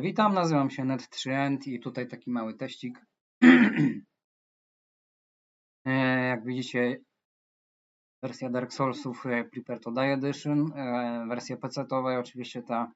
Witam, nazywam się Net3End i tutaj taki mały teścik. E, Jak widzicie, wersja Dark Soulsów e, Prepare to Die Edition, e, wersja PC-towa i oczywiście ta,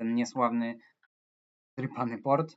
ten niesławny zrypany port,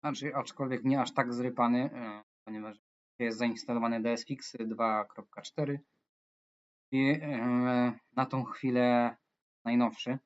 znaczy, aczkolwiek nie aż tak zrypany, ponieważ jest zainstalowany DSFix 2.4 i na tą chwilę najnowszy.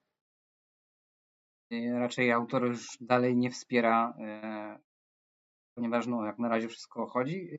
Y, Raczej autor już dalej nie wspiera, e, ponieważ no, jak na razie wszystko chodzi.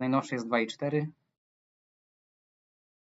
Najnowszy jest 2.4.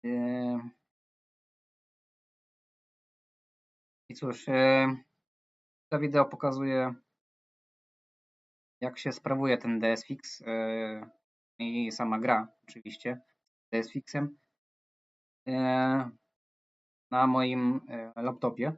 E, I cóż, to wideo pokazuje, jak się sprawuje ten DSFix i sama gra, oczywiście, z DSFixem na moim e, laptopie,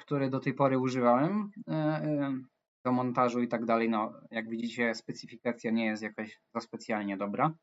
który do tej pory używałem e, e, do montażu i tak dalej. No, jak widzicie, specyfikacja nie jest jakaś za specjalnie dobra.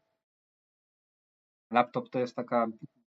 Laptop to jest taka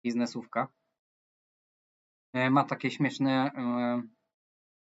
biznesówka. Ma takie śmieszne,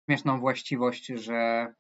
śmieszną właściwość, że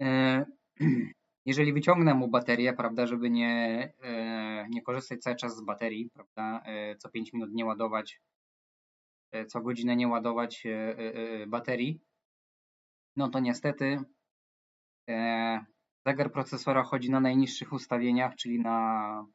jeżeli wyciągnę mu baterię, prawda, żeby nie, e, nie korzystać cały czas z baterii, prawda, e, co 5 minut nie ładować, e, co godzinę nie ładować baterii, no to niestety zegar procesora chodzi na najniższych ustawieniach, czyli na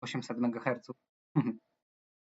800 MHz.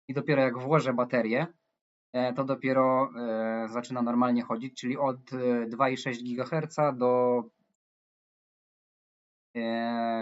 I dopiero jak włożę baterię, to dopiero zaczyna normalnie chodzić, czyli od e, 2,6 GHz do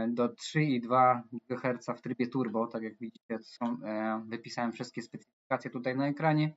do 3,2 GHz w trybie turbo, tak jak widzicie, są, e, wypisałem wszystkie specyfikacje tutaj na ekranie.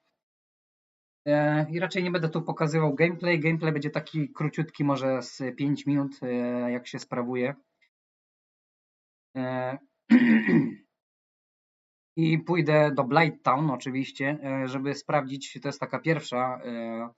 E, I raczej nie będę tu pokazywał gameplay. Gameplay będzie taki króciutki, może z 5 minut, e, jak się sprawuje. E, I pójdę do Blighttown oczywiście, e, żeby sprawdzić, to jest taka pierwsza, e,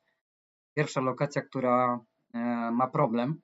pierwsza lokacja, która e, ma problem.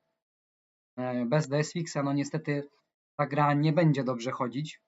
E, Bez DSFixa, no niestety ta gra nie będzie dobrze chodzić.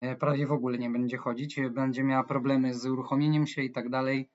E, Prawie w ogóle nie będzie chodzić. Będzie miała problemy z uruchomieniem się i tak dalej.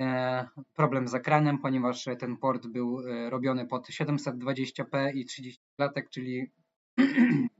E, Problem z ekranem, ponieważ ten port był robiony pod 720p i 30 klatek, czyli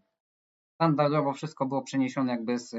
standardowo wszystko było przeniesione jakby z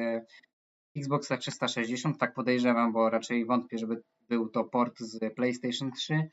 Xboxa 360, tak podejrzewam, bo raczej wątpię, żeby był to port z PlayStation 3.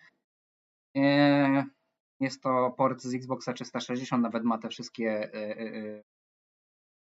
Jest to port z Xboxa 360, nawet ma te wszystkie e, e, e,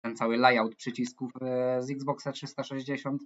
ten cały layout przycisków z Xboxa 360.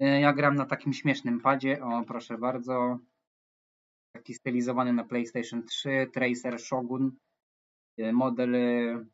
E, Ja gram na takim śmiesznym padzie, o proszę bardzo, taki stylizowany na PlayStation 3, Tracer Shogun, model e,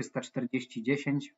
34010.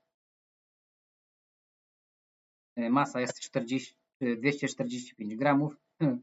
E, Masa jest 40, e, 245 gramów.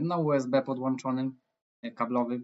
No USB podłączony, kablowy.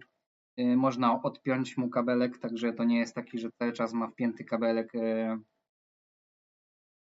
E, Można odpiąć mu kabelek, także to nie jest taki, że cały czas ma wpięty kabelek e,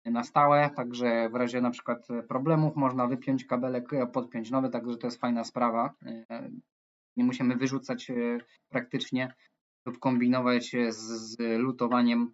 na stałe, także w razie na przykład problemów można wypiąć kabelek, e, podpiąć nowy, także to jest fajna sprawa. Nie musimy wyrzucać praktycznie lub kombinować z, lutowaniem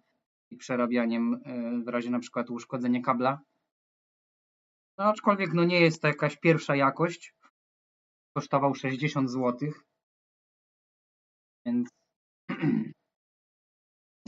i przerabianiem w razie na przykład uszkodzenia kabla. No, aczkolwiek no nie jest to jakaś pierwsza jakość. Kosztował 60 zł. Więc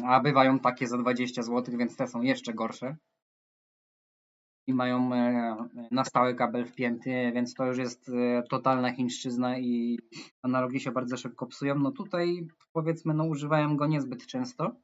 a bywają takie za 20 zł, więc te są jeszcze gorsze. I mają e, na stałe kabel wpięty, więc to już jest e, totalna chińszczyzna i analogi się bardzo szybko psują. No tutaj powiedzmy, no używałem go niezbyt często.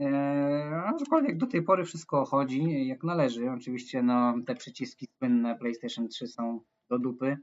E, aczkolwiek do tej pory wszystko chodzi jak należy. Oczywiście no, te przyciski słynne PlayStation 3 są do dupy.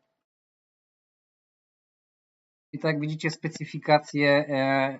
I tak widzicie specyfikacje e,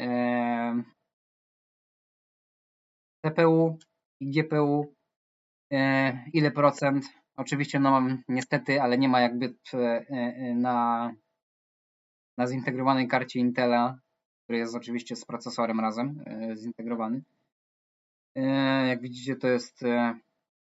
e, CPU i GPU e, ile procent. Oczywiście no mam niestety, ale nie ma jakby e, e, na, na zintegrowanej karcie Intela, który jest oczywiście z procesorem razem e, zintegrowany. Jak widzicie to jest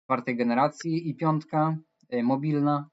czwartej generacji i piątka mobilna.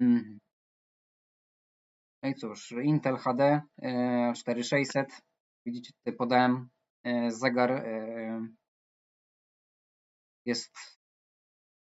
Mhm. No i cóż, Intel HD e, 4600 Widzicie, tutaj podałem e, zegar. Jest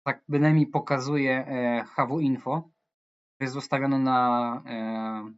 tak bynajmniej pokazuje HW Info. Jest ustawiony na e,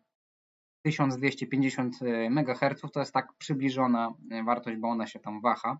1250 MHz. To jest tak przybliżona wartość, bo ona się tam waha.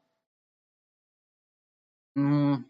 Mm.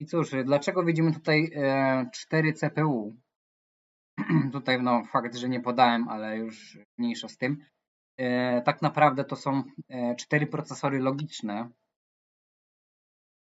I cóż, dlaczego widzimy tutaj 4 CPU? Tutaj no fakt, że nie podałem, ale już mniejsza z tym. E, tak naprawdę to są e, cztery procesory logiczne.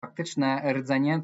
Faktyczne rdzenie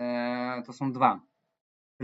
e, to są dwa.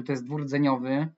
To jest dwurdzeniowy,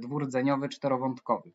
dwurdzeniowy, czterowątkowy.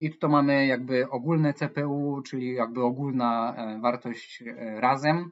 I tu mamy jakby ogólne CPU, czyli jakby ogólna wartość razem.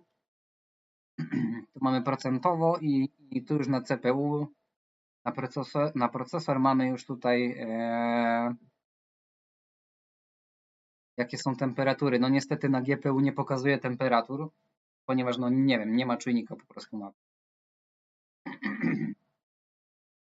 Tu mamy procentowo i, i tu już na CPU na procesor, na procesor mamy już tutaj e, jakie są temperatury. No niestety na GPU nie pokazuje temperatur, ponieważ no nie wiem, nie ma czujnika po prostu na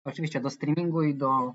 Oczywiście do streamingu i do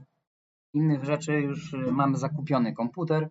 innych rzeczy już mamy zakupiony komputer.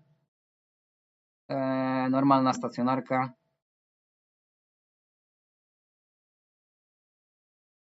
E, normalna stacjonarka.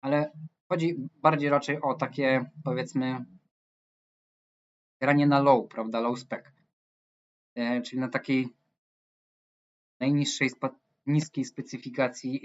Ale Chodzi bardziej raczej o takie, powiedzmy, granie na low, prawda, low spec. E, czyli na takiej najniższej, niskiej specyfikacji,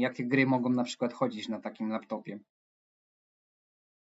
jakie gry mogą na przykład chodzić na takim laptopie.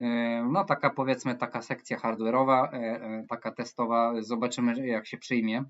E, no taka powiedzmy taka sekcja hardware'owa, e, taka testowa, zobaczymy jak się przyjmie.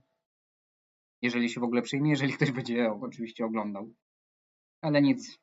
Jeżeli się w ogóle przyjmie, jeżeli ktoś będzie oczywiście oglądał. Ale nic.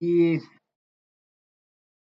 I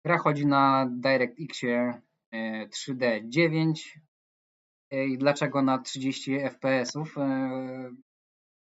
gra chodzi na DirectX 3D 9. I dlaczego na 30 fps?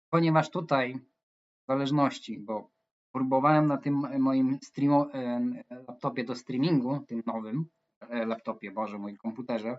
Ponieważ tutaj w zależności, bo próbowałem na tym moim streamo, e, laptopie do streamingu, tym nowym e, laptopie, Boże, moim komputerze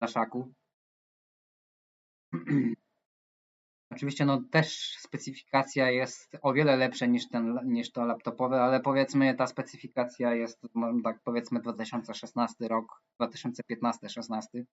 na szaku. Oczywiście no też specyfikacja jest o wiele lepsza niż, ten, niż to laptopowe, ale powiedzmy ta specyfikacja jest tak powiedzmy 2016 rok, 2015-16,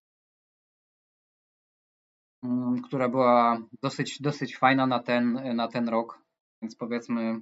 mm, która była dosyć, dosyć fajna na ten, na ten rok, więc powiedzmy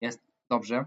jest dobrze.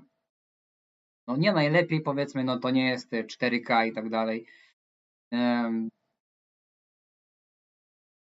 No nie najlepiej powiedzmy, no to nie jest 4K i tak dalej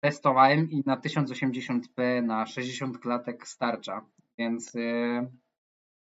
testowałem i na 1080p na 60 klatek starcza, więc yy,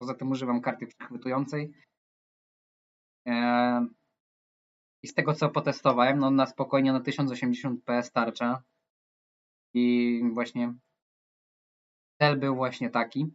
poza tym używam karty przechwytującej. I z tego co potestowałem, no na spokojnie na 1080p starcza. I właśnie cel był właśnie taki.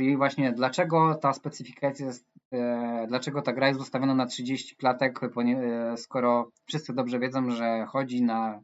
I właśnie dlaczego ta specyfikacja jest E, dlaczego ta gra jest ustawiona na 30 klatek, e, skoro wszyscy dobrze wiedzą, że chodzi na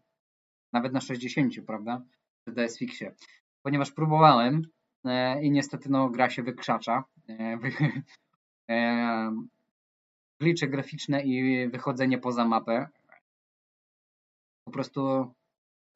nawet na 60, prawda? W DSFixie. Ponieważ próbowałem e, i niestety no, gra się wykrzacza. Glicze graficzne i wychodzenie poza mapę. Po prostu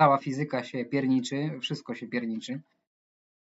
cała fizyka się pierniczy, wszystko się pierniczy.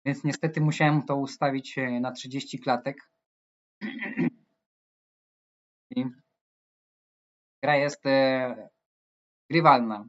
Więc niestety musiałem to ustawić na 30 klatek gra jest e, grywalna.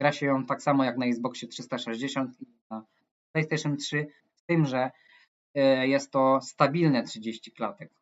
Gra się ją tak samo jak na Xboxie 360 i na PlayStation 3, z tym, że e, jest to stabilne 30 klatek.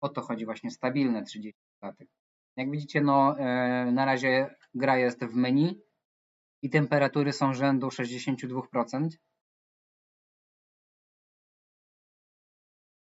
O to chodzi właśnie, stabilne 30 klatek. Jak widzicie, no e, na razie gra jest w menu i temperatury są rzędu 62%.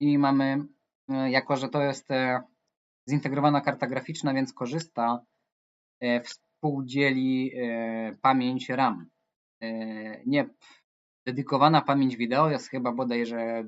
I mamy E, jako że to jest e, zintegrowana karta graficzna, więc korzysta, e, współdzieli pamięć RAM. Nie, dedykowana pamięć wideo jest chyba bodajże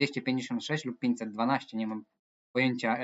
256 lub 512, nie mam pojęcia.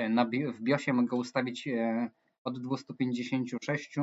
w BIOSie mogę ustawić od 256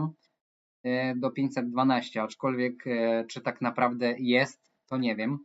do 512, aczkolwiek czy tak naprawdę jest, to nie wiem.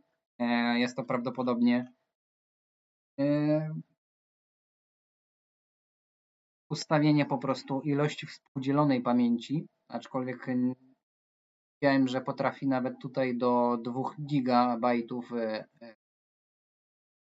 Jest to prawdopodobnie ustawienie po prostu ilości współdzielonej pamięci, aczkolwiek Wiem, że potrafi nawet tutaj do 2 gigabajtów e, e,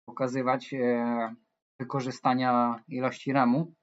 pokazywać e, wykorzystania ilości RAMu.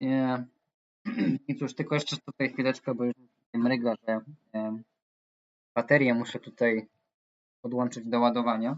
I cóż, tylko jeszcze tutaj chwileczkę, bo już mryga, że baterię muszę tutaj podłączyć do ładowania.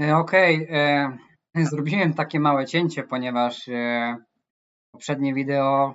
E, Okej, e, zrobiłem takie małe cięcie, ponieważ e, poprzednie wideo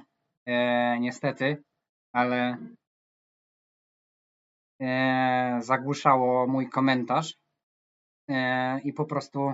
niestety, ale zagłuszało mój komentarz i po prostu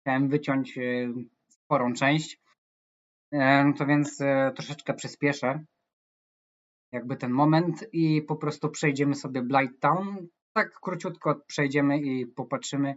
chciałem wyciąć sporą część. No to więc troszeczkę przyspieszę jakby ten moment i po prostu przejdziemy sobie Blight Town. Tak króciutko przejdziemy i popatrzymy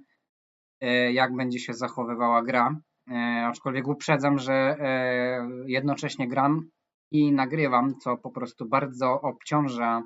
e, jak będzie się zachowywała gra. E, aczkolwiek uprzedzam, że e, jednocześnie gram i nagrywam, co po prostu bardzo obciąża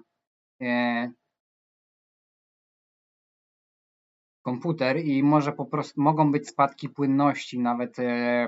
komputer i może po prostu mogą być spadki płynności, nawet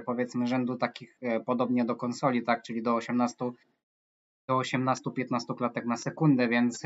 powiedzmy rzędu takich podobnie do konsoli, tak, czyli do 18 do 18-15 klatek na sekundę, więc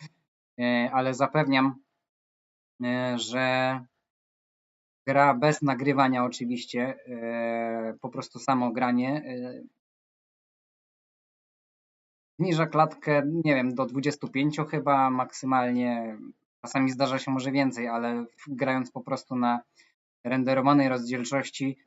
e, ale zapewniam, e, że gra bez nagrywania oczywiście, e, po prostu samo granie zniża klatkę, nie wiem, do 25 chyba maksymalnie. Czasami zdarza się może więcej, ale grając po prostu na renderowanej rozdzielczości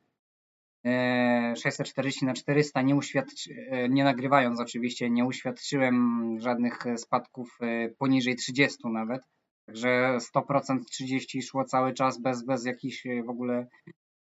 640 na 400 nie e, nie nagrywając oczywiście, nie uświadczyłem żadnych e, spadków e, poniżej 30 nawet. Także 100% 30 szło cały czas bez, bez jakichś e, w ogóle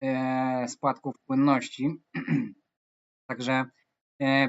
e, spadków płynności. Także e,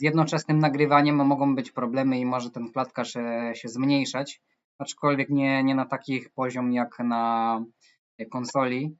z jednoczesnym nagrywaniem mogą być problemy i może ten klatkarz e, się zmniejszać, aczkolwiek nie, nie na takich poziom jak na e, konsoli.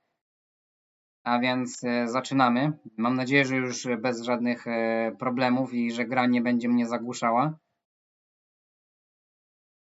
A więc e, zaczynamy. Mam nadzieję, że już bez żadnych e, problemów i że gra nie będzie mnie zagłuszała.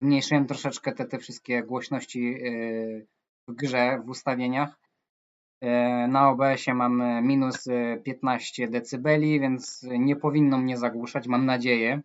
Zmniejszyłem troszeczkę te, te wszystkie głośności e, w grze, w ustawieniach. Na OBS-ie mam minus e, 15 dB, więc nie powinno mnie zagłuszać, mam nadzieję.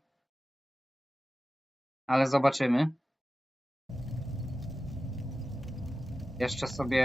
Ale zobaczymy. Jeszcze sobie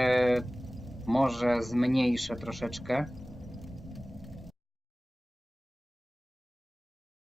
może zmniejszę troszeczkę.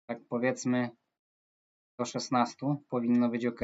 Tak powiedzmy do 16 powinno być ok.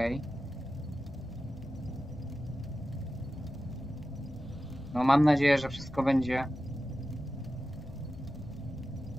No mam nadzieję, że wszystko będzie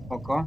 spoko.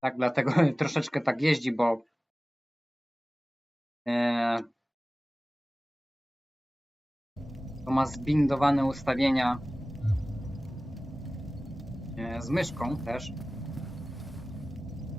Tak, dlatego troszeczkę tak jeździ, bo ma zbindowane ustawienia e, z myszką też.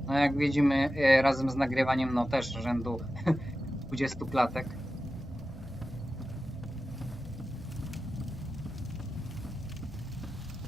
No jak widzimy e, razem z nagrywaniem no też rzędu 20 klatek.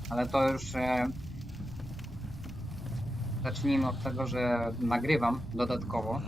Ale to już e, zacznijmy od tego, że nagrywam dodatkowo.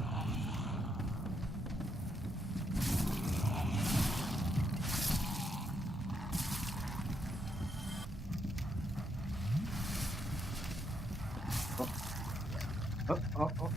O, o, o.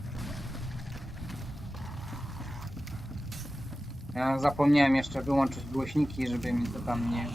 Zapomniałem jeszcze wyłączyć głośniki, żeby mi to tam nie...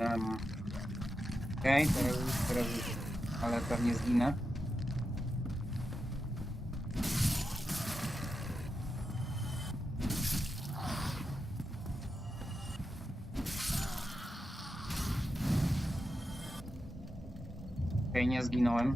Um, Okej, teraz już, teraz już, ale pewnie zginę. Okej, nie zginąłem.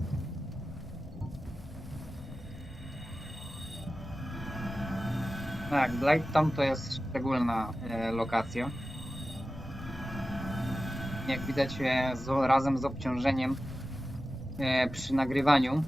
Tak, Blighttown to jest szczególna e, lokacja. Jak widać e, z, razem z obciążeniem e, przy nagrywaniu.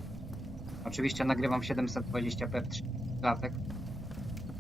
Oczywiście nagrywam 720p w 30 klatek.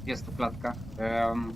30 klatkach. Em,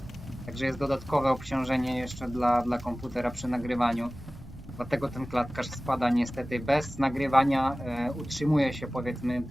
także jest dodatkowe obciążenie jeszcze dla, dla komputera przy nagrywaniu. Dlatego ten klatkarz spada niestety bez nagrywania. E, utrzymuje się powiedzmy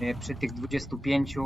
e, przy tych 25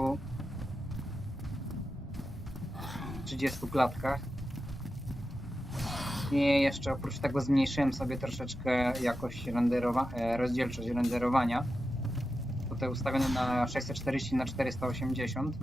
30 klatkach. I jeszcze oprócz tego zmniejszyłem sobie troszeczkę jakość renderowa e, rozdzielczość renderowania. Tutaj ustawione na 640 na 480.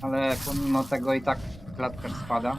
Ale pomimo tego i tak klatka spada.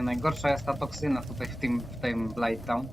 Właśnie najgorsza jest ta toksyna tutaj w tym, w tym Blight Town.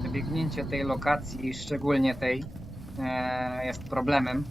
Przebiegnięcie tej lokacji, szczególnie tej, e, jest problemem.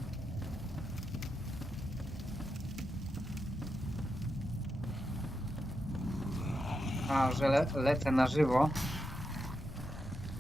A, że le lecę na żywo,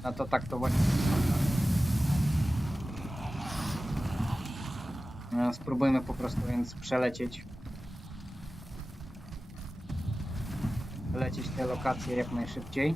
no to tak to właśnie. No, spróbujmy po prostu więc przelecieć. Lecieć te lokacje jak najszybciej.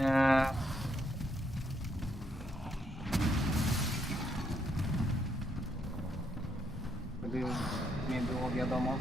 Eee, żeby już nie było wiadomo.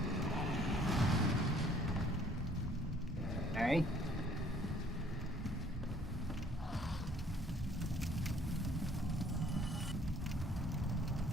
Okej.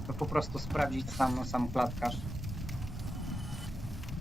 To po prostu sprawdzić sam, sam klatkarz.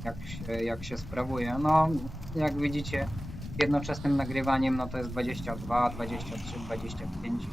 Jak się, jak się sprawuje. No, jak widzicie, jednoczesnym nagrywaniem no to jest 22, 23, 25.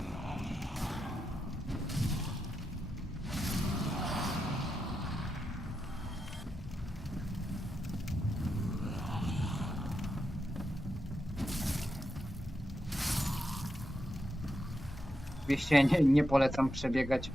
Oczywiście nie, nie polecam przebiegać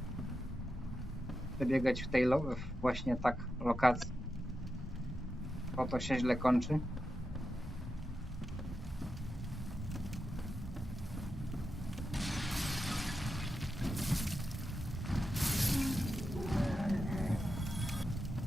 przebiegać w tej w właśnie tak lokacji. Bo to się źle kończy.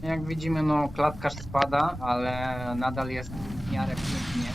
Jak widzimy, no klatkarz spada, ale nadal jest w miarę pięknie.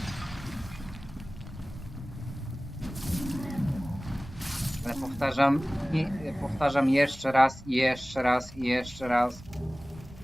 Ale powtarzam, i powtarzam jeszcze raz, i jeszcze raz, i jeszcze raz,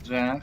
że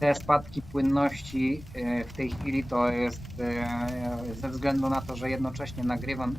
te spadki płynności e, w tej chwili to jest e, ze względu na to, że jednocześnie nagrywam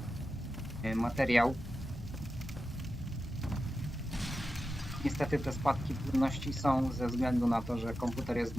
e, materiał. Niestety te spadki płynności są ze względu na to, że komputer jest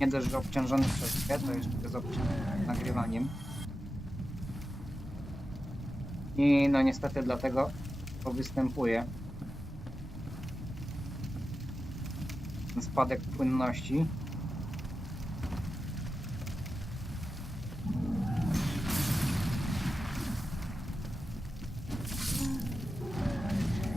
nie dość, obciążony przez grę, to jeszcze jest obciążony nagrywaniem. I no niestety dlatego to występuje. Spadek płynności.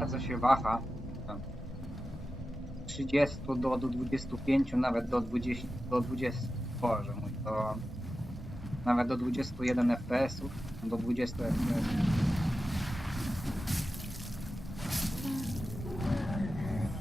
Bardzo się waha. 30 do, do 25, nawet do 20, do 20, Boże mój, to nawet do 21 fps, do 20 fps.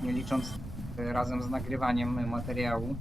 Nie licząc e, razem z nagrywaniem materiału.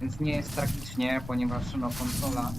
Więc nie jest tragicznie, ponieważ no, konsola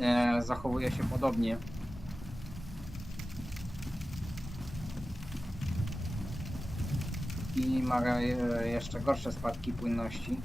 e, zachowuje się podobnie. I ma e, jeszcze gorsze spadki płynności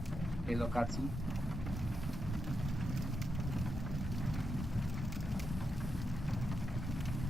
tej lokacji.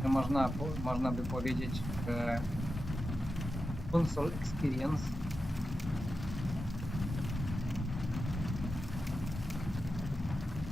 To można, można by powiedzieć, że console experience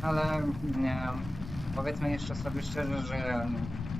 ale nie, powiedzmy jeszcze sobie szczerze, że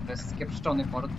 to jest skiepszczony port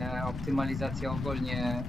E, optymalizacja ogólnie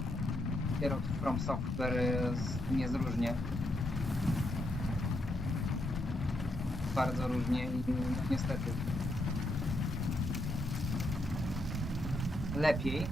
kierowców From Software z- nie zróżnie. Bardzo różnie i niestety. lepiej,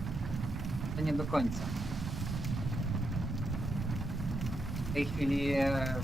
ale nie do końca. W tej chwili e,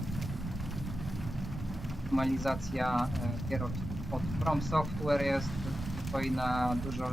optymalizacja e, gier od, From Software jest stoi na dużo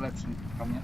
lepszym poziomie.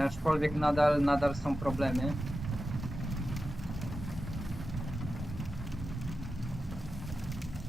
Aczkolwiek nadal, nadal są problemy.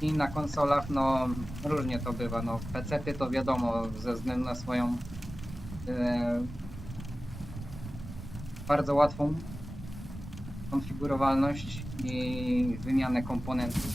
I na konsolach, no różnie to bywa. No, PC-ty to wiadomo, ze względu na swoją e, bardzo łatwą konfigurowalność i wymianę komponentów.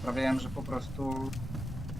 Sprawiają, że po prostu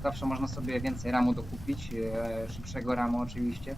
zawsze można sobie więcej ramu dokupić, e, szybszego ramu oczywiście.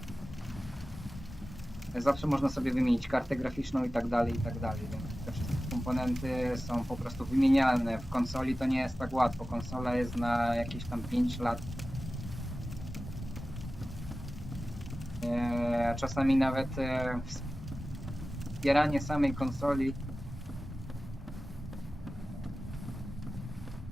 Zawsze można sobie wymienić kartę graficzną i tak dalej, i tak dalej. Więc te wszystkie komponenty są po prostu wymienialne. W konsoli to nie jest tak łatwo. Konsola jest na jakieś tam 5 lat. E, Czasami nawet e, wspieranie samej konsoli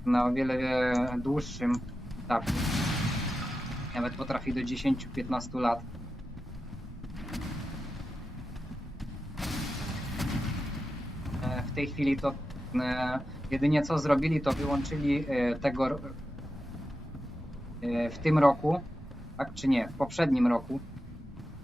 na o wiele dłuższym etapie. Nawet potrafi do 10-15 lat. E, W tej chwili to e, jedynie co zrobili, to wyłączyli e, tego w tym roku, tak czy nie, w poprzednim roku,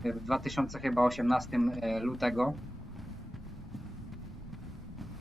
w 2018 e, lutego.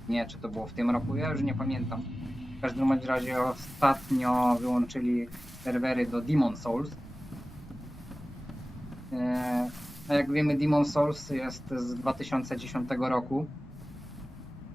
Nie, czy to było w tym roku, ja już nie pamiętam. W każdym razie ostatnio wyłączyli serwery do Demon Souls. E, A jak wiemy, Demon Souls jest z 2010 roku.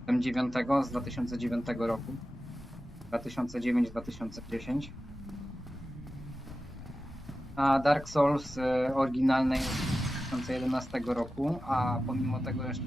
Tam 9 z 2009 roku. 2009-2010. A Dark Souls e, oryginalny jest z 2011 roku, a pomimo tego jeszcze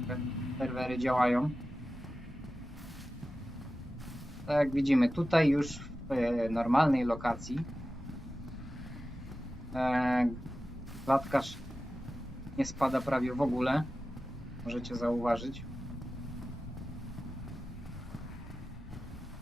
serwery działają. Tak jak widzimy, tutaj już w e, normalnej lokacji e, klatkarz nie spada prawie w ogóle. Możecie zauważyć.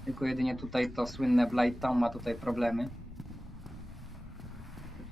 Tylko jedynie tutaj to słynne Blight Town ma tutaj problemy.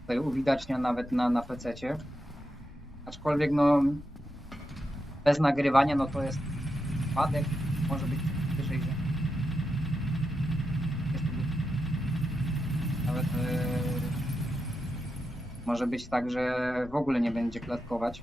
Tutaj uwidacznia nawet na, na PC-cie. Aczkolwiek no bez nagrywania no to jest spadek, może być wyżej, że jest tu nawet e, może być tak, że w ogóle nie będzie klatkować.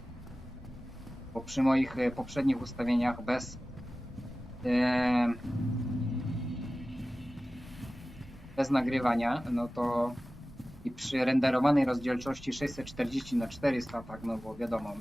Bo przy moich e, poprzednich ustawieniach bez e, bez nagrywania, no to i przy renderowanej rozdzielczości 640 na 400 tak, no bo wiadomo.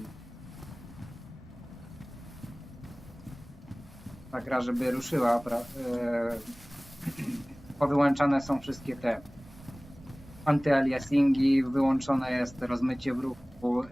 Ta gra, żeby ruszyła, pra, e, powyłączane są wszystkie te antyaliasingi, wyłączone jest rozmycie w ruchu,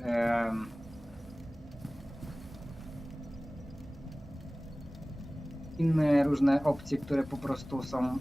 inne różne opcje, które po prostu są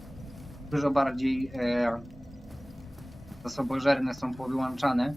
dużo bardziej e, zasobożerne, są powyłączane.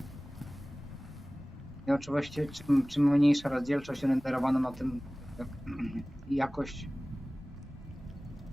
I oczywiście czym, czym mniejsza rozdzielczość renderowana, no tym jakość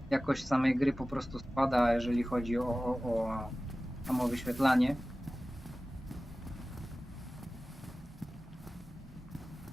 jakość samej gry po prostu spada, jeżeli chodzi o, o, o samo wyświetlanie.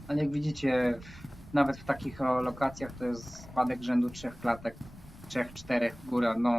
Ale jak widzicie, nawet w takich lokacjach to jest spadek rzędu trzech klatek, trzech, czterech góra, no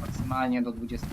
maksymalnie do 20,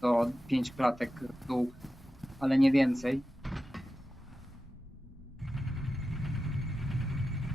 do 5 klatek w dół, ale nie więcej.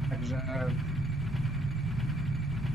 Także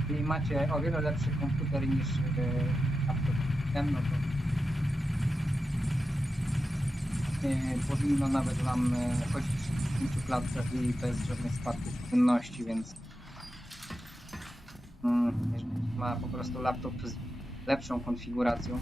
jeżeli macie o wiele lepszy komputer niż e, laptop no to e, powinno nawet Wam e, chodzić w 5 klatkach i bez żadnych spadków płynności, więc mm, ma po prostu laptop z lepszą konfiguracją,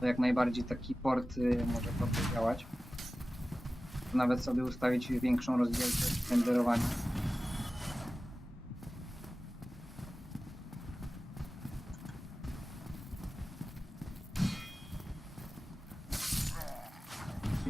to jak najbardziej taki port y, może dobrze działać. Nawet sobie ustawić większą rozdzielczość renderowania.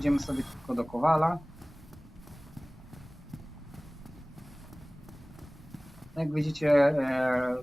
Idziemy sobie tylko do Kowala. Jak widzicie, e,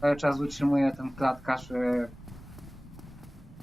cały czas utrzymuję ten klatkarz e,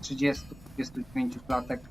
30-29 klatek.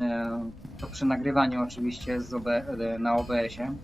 E, To przy nagrywaniu oczywiście z OB, e, na OBS-ie.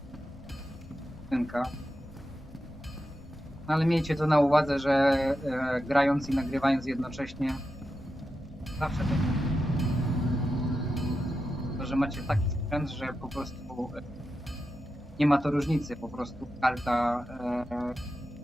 Jedynka. Ale miejcie to na uwadze, że e, grając i nagrywając jednocześnie zawsze to, to, że macie taki sprzęt, że po prostu e, nie ma to różnicy, po prostu karta e,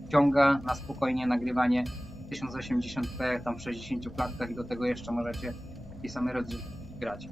ciąga na spokojnie nagrywanie 1080p tam w 60 klatkach i do tego jeszcze możecie w takiej samej rozdzielczości grać.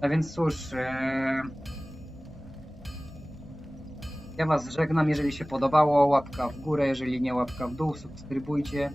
A więc cóż, e, ja Was żegnam, jeżeli się podobało, łapka w górę, jeżeli nie łapka w dół, subskrybujcie.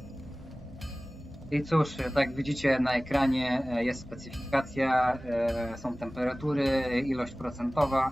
I cóż, tak widzicie na ekranie e, jest specyfikacja, e, są temperatury, ilość procentowa,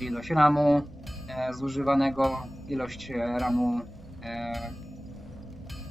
ilość RAMu e, zużywanego, ilość RAMu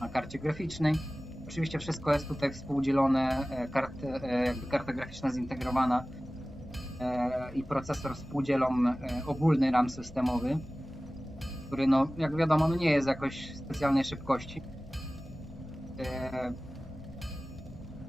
na karcie graficznej. Oczywiście wszystko jest tutaj współdzielone, kart, jakby karta graficzna zintegrowana i procesor współdzielą ogólny RAM systemowy, który no, jak wiadomo, no nie jest jakoś specjalnej szybkości. E,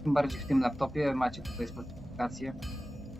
Tym bardziej w tym laptopie macie tutaj specyfikację.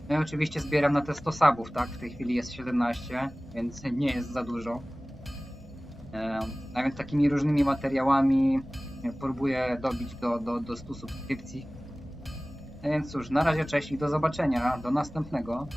No i oczywiście zbieram na te 100 subów, tak? W tej chwili jest 17, więc nie jest za dużo. E, A więc takimi różnymi materiałami e, próbuję dobić do, do, do 100 subskrypcji. A więc cóż, na razie cześć i do zobaczenia. Do następnego.